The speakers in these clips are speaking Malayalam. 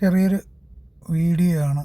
ചെറിയൊരു വീഡിയോ ആണ്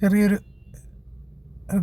ചെറിയൊരു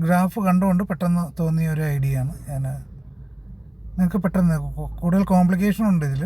ഗ്രാഫ് കണ്ടുകൊണ്ട് പെട്ടെന്ന് തോന്നിയ ഒരു ഐഡിയ ആണ് ഞാൻ നിങ്ങൾക്ക് പെട്ടെന്ന് കൂടുതൽ കോംപ്ലിക്കേഷൻ ഉണ്ട് ഇതിൽ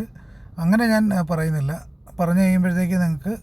അങ്ങനെ ഞാൻ പറയുന്നില്ല. പറഞ്ഞു കഴിയുമ്പോഴത്തേക്ക് നിങ്ങൾക്ക്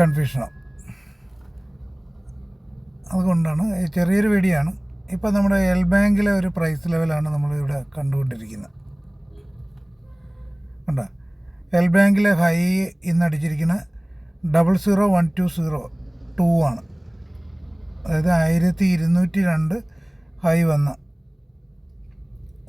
കൺഫ്യൂഷനോ അതുകൊണ്ടാണ് ചെറിയൊരു വീഡിയോ ആണ് ഇപ്പോൾ നമ്മുടെ എൽ ബാങ്കിലെ ഒരു പ്രൈസ് ലെവലാണ് നമ്മളിവിടെ കണ്ടുകൊണ്ടിരിക്കുന്നത്. കണ്ടോ? എൽ ബാങ്കിലെ ഹൈ ഇന്ന് അടിച്ചിരിക്കുന്നത് double zero one two zero two ആണ്. അതായത് ആയിരത്തി ഇരുന്നൂറ്റി രണ്ട് ഹൈ വന്ന.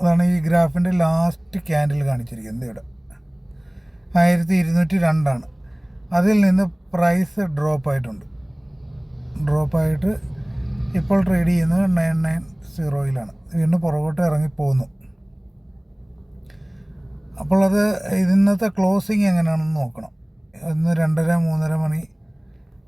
അതാണ് ഈ ഗ്രാഫിന്റെ ലാസ്റ്റ് ക്യാൻഡിൽ കാണിച്ചിരിക്കുന്നത് ഇവിടെ. ആയിരത്തി ഇരുന്നൂറ്റി രണ്ടാണ്. അതിൽ നിന്ന് പ്രൈസ് ഡ്രോപ്പ് ആയിട്ടുണ്ട് ഡ്രോപ്പായിട്ട് ഇപ്പോൾ ട്രേഡ് ചെയ്യുന്നത് നയൻ നയൻ സീറോയിലാണ്. വീണ്ടും പുറകോട്ട് ഇറങ്ങിപ്പോകുന്നു അപ്പോൾ അത് ഇന്നത്തെ ക്ലോസിങ് എങ്ങനെയാണെന്ന് നോക്കണം. ഇന്ന് രണ്ടര മൂന്നര മണി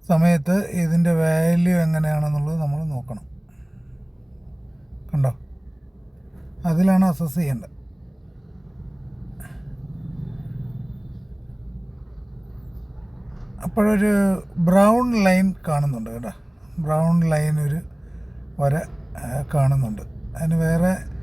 സമയത്ത് ഇതിന്റെ വാല്യൂ എങ്ങനെയാണെന്നുള്ളത് നമ്മൾ നോക്കണം. കണ്ടോ? അതിലാണ് അസസ് ചെയ്യേണ്ടത്. അപ്പോഴൊരു ബ്രൗൺ ലൈൻ കാണുന്നുണ്ട് കേട്ടോ. ബ്രൗൺ ലൈൻ ഒരു വര കാണുന്നുണ്ട്. അതിന് വേറെ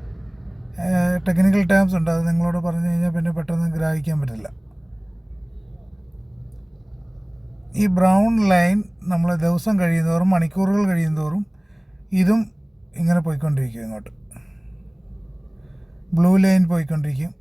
ടെക്നിക്കൽ ടേംസ് ഉണ്ട്. അത് നിങ്ങളോട് പറഞ്ഞു കഴിഞ്ഞാൽ പിന്നെ പെട്ടെന്ന് ഗ്രാഹിക്കാൻ പറ്റില്ല. ഈ ബ്രൗൺ ലൈൻ നമ്മൾ ദിവസം കഴിയുന്നതോറും മണിക്കൂറുകൾ കഴിയുന്നതോറും ഇതും ഇങ്ങനെ പോയിക്കൊണ്ടിരിക്കും ഇങ്ങോട്ട്. ബ്ലൂ ലൈൻ പോയിക്കൊണ്ടിരിക്കും.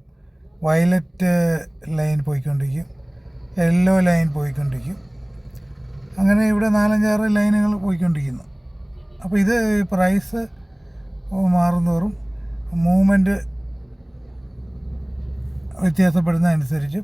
വയലറ്റ് ലൈൻ പോയിക്കൊണ്ടിരിക്കും. യെല്ലോ ലൈൻ പോയിക്കൊണ്ടിരിക്കും. അങ്ങനെ ഇവിടെ നാലഞ്ചാറ് ലൈനുകൾ പോയിക്കൊണ്ടിരിക്കുന്നു. അപ്പോൾ ഇത് പ്രൈസ് മാറുന്തോറും മൂവ്മെന്റ് വ്യത്യാസപ്പെടുന്ന അനുസരിച്ച്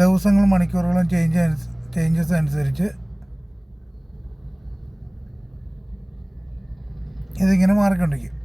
ദിവസങ്ങളും മണിക്കൂറുകളും ചേഞ്ച് ചേഞ്ചസ് അനുസരിച്ച് ഇതിങ്ങനെ മാറിക്കൊണ്ടിരിക്കും.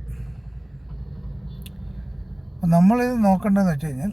നമ്മളിത് നോക്കേണ്ടതെന്ന് വെച്ച് കഴിഞ്ഞാൽ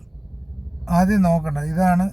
ആദ്യം നോക്കണ്ട ഇതാണ്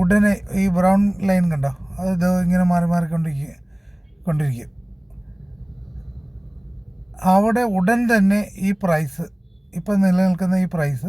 ഉടനെ ഈ ബ്രൗൺ ലൈൻ കണ്ടോ? അത് ഇങ്ങനെ മാറി മാറിക്കൊണ്ടിരിക്കുക കൊണ്ടിരിക്കും. അവിടെ ഉടൻ തന്നെ ഈ പ്രൈസ് ഇപ്പം നിലനിൽക്കുന്ന ഈ പ്രൈസ്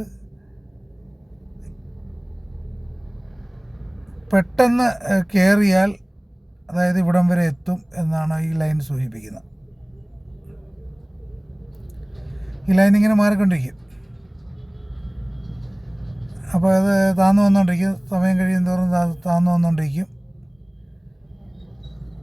പെട്ടെന്ന് കയറിയാൽ അതായത് ഇവിടം വരെ എത്തും എന്നാണ് ഈ ലൈൻ സൂചിപ്പിക്കുന്നത്. ഈ ലൈൻ ഇങ്ങനെ മാറിക്കൊണ്ടിരിക്കും. അപ്പോൾ അത് താന്നു വന്നുകൊണ്ടിരിക്കും സമയം കഴിയുന്തോറും താ- താന്നു വന്നുകൊണ്ടിരിക്കും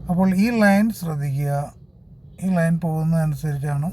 അപ്പോൾ ഈ ലൈൻ ശ്രദ്ധിക്കുക. ഈ ലൈൻ പോകുന്നതനുസരിച്ചാണ്.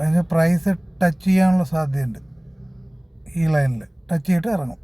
അതിന് പ്രൈസ് ടച്ച് ചെയ്യാനുള്ള സാധ്യതയുണ്ട്. ഈ ലൈനിൽ ടച്ച് ചെയ്തിട്ട് ഇറങ്ങും.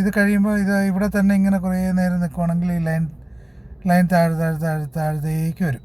ഇത് കഴിയുമ്പോൾ ഇത് ഇവിടെ തന്നെ ഇങ്ങനെ കുറേ നേരം നിൽക്കുവാണെങ്കിൽ ഈ ലൈൻ ലൈൻ താഴെ താഴെ താഴെ താഴത്തേക്ക് വരും.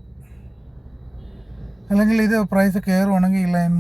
അല്ലെങ്കിൽ ഇത് പ്രൈസ് കയറുവാണെങ്കിൽ ഈ ലൈൻ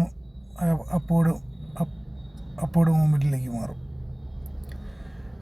അപ്പോഴും അപ്പോഴും മൂവ്മെന്റിലേക്ക് മാറും.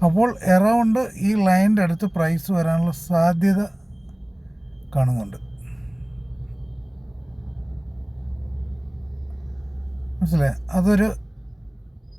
അപ്പോൾ എറൗണ്ട് ഈ ലൈന്റെ അടുത്ത് പ്രൈസ് വരാനുള്ള സാധ്യത കാണുന്നുണ്ട്. മനസ്സിലായി? അതൊരു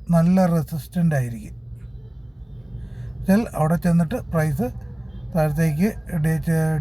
നല്ല റെസിസ്റ്റന്റ് ആയിരിക്കും. വെച്ചാൽ അവിടെ ചെന്നിട്ട് പ്രൈസ് താഴത്തേക്ക്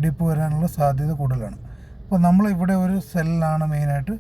ഡിപ്പ് വരാനുള്ള സാധ്യത കൂടുതലാണ്. അപ്പോൾ നമ്മളിവിടെ ഒരു സെല്ലാണ് മെയിനായിട്ട്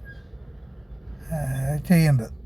ചെയ്യേണ്ടത്.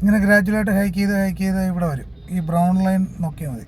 ഇങ്ങനെ ഗ്രാജുവലായിട്ട് ഹൈക്ക് ചെയ്ത് ഹൈക്ക് ചെയ്ത് ഇവിടെ വരും. ഈ ബ്രൗൺ ലൈൻ നോക്കിയാൽ മതി.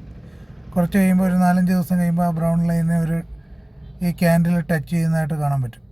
കുറച്ച് കഴിയുമ്പോൾ ഒരു നാലഞ്ച് ദിവസം കഴിയുമ്പോൾ ആ ബ്രൗൺ ലൈനെ ഒരു ഈ ക്യാൻഡിൽ ടച്ച് ചെയ്യുന്നതായിട്ട് കാണാൻ പറ്റും.